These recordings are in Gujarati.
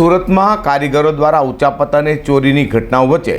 સુરતમાં કારીગરો દ્વારા ઊંચા પતને ચોરીની ઘટનાઓ વચ્ચે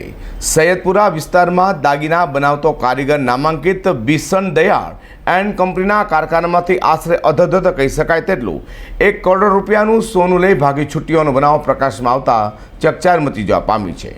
સૈયદપુરા વિસ્તારમાં દાગીના બનાવતો કારીગર નામાંકિત બિસન દયાળ એન્ડ કંપનીના કારખાનામાંથી આશરે અધધધ કહી શકાય તેટલું એક કરોડ રૂપિયાનું સોનું લઈ ભાગી છૂટ્યોનો બનાવ પ્રકાશમાં આવતા ચકચાર મચી જવા પામી છે.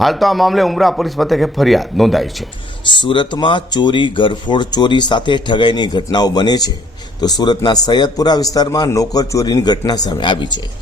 હાલ તો આ મામલે ઉમરા પોલીસ મથકે ફરિયાદ નોંધાઈ છે. સુરતમાં ચોરી ગરફોડ ચોરી સાથે ઠગાઈની ઘટનાઓ બને છે. તો સુરતના સૈયદપુરા વિસ્તારમાં નોકર ચોરીની ઘટના સામે આવી છે.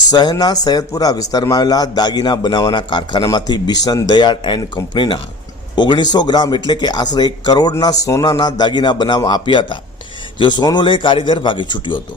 શહેરના સૈયદપુરા વિસ્તારમાં આવેલા દાગીના બનાવવાના કારખાનામાંથી બિશન દયાળ એન્ડ કંપનીના ઓગણીસો ગ્રામ એટલે કે આશરે એક કરોડના સોનાના દાગીના બનાવવા આપ્યા હતા, જે સોનું લઈ કારીગર ભાગી છૂટ્યો હતો.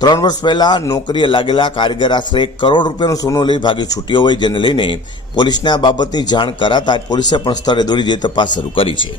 ત્રણ વર્ષ પહેલા નોકરીએ લાગેલા કારીગર આશરે એક કરોડ રૂપિયાનું સોનું લઈ ભાગી છૂટ્યો હોય, જેને લઈને પોલીસને આ બાબતની જાણ કરાતા પોલીસે પણ સ્થળે દોડી જઈ તપાસ શરૂ કરી છે.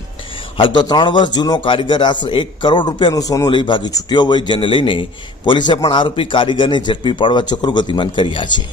હાલ તો ત્રણ વર્ષ જૂનો કારીગર આશરે એક કરોડ રૂપિયાનું સોનું લઈ ભાગી છૂટ્યો હોય જેને લઈને પોલીસે પણ આરોપી કારીગરને ઝડપી પાડવા ચક્રો ગતિમાન કર્યા છે.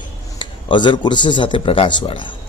અઝર કુરશી સાથે પ્રકાશવાળા.